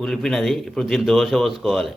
పులిపినది ఇప్పుడు దీన్ని దోశ పోసుకోవాలి.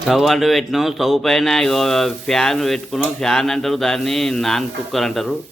స్టవ్ అంటూ పెట్టినాం. స్టవ్ పైన ఫ్యాన్ పెట్టుకున్నాం. ఫ్యాన్ అంటారు దాన్ని నాన్ కుక్కర్ అంటారు.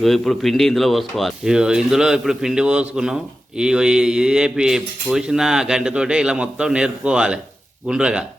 ఇగో ఇప్పుడు పిండి ఇందులో పోసుకోవాలి. ఇందులో ఇప్పుడు పిండి పోసుకున్నాం. ఈ ఈ- ఇదే పోసిన గంటతోటే ఇలా మొత్తం నేర్పుకోవాలి గుండ్రగా.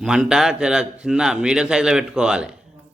మంట చాలా చిన్న మీడియం సైజులో పెట్టుకోవాలి.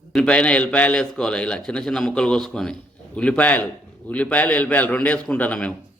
దీనిపైన ఎల్లిపాయలు వేసుకోవాలి ఇలా చిన్న చిన్న ముక్కలు కోసుకొని. ఉల్లిపాయలు. ఉల్లిపాయలు ఎల్లిపాయలు రెండు వేసుకుంటున్నాం మేము.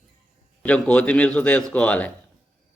కొంచెం కొత్తిమీర సుత వేసుకోవాలి.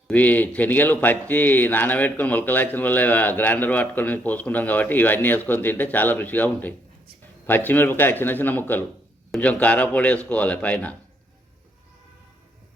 ఇవి శనగలు పచ్చి నానబెట్టుకొని ములకలాచిన వల్ల గ్రైండర్ పట్టుకొని పోసుకుంటాం కాబట్టి ఇవన్నీ వేసుకొని తింటే చాలా రుచిగా ఉంటాయి. పచ్చిమిరపకాయ చిన్న చిన్న ముక్కలు. కొంచెం కారపొడి వేసుకోవాలి పైన.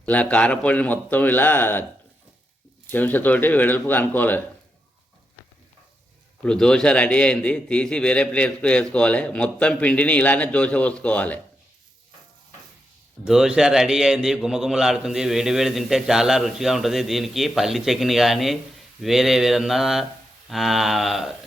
ఇలా కారపొడిని మొత్తం ఇలా చెంచతోటి వెడల్పుగా అనుకోవాలి ఇప్పుడు దోశ రెడీ అయింది. తీసి వేరే ప్లేట్స్కి వేసుకోవాలి. మొత్తం పిండిని ఇలానే దోశ పోసుకోవాలి. దోశ రెడీ అయింది గుమగుమలాడుతుంది వేడి వేడి తింటే చాలా రుచిగా ఉంటుంది. దీనికి పల్లి చట్నీ కానీ వేరే ఏదన్నా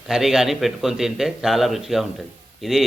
కర్రీ కానీ పెట్టుకొని తింటే చాలా రుచిగా ఉంటుంది. ఇది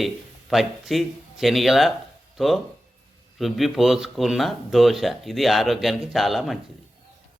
పచ్చి శనగలతో రుబ్బి పోసుకున్న దోశ. ఇది ఆరోగ్యానికి చాలా మంచిది.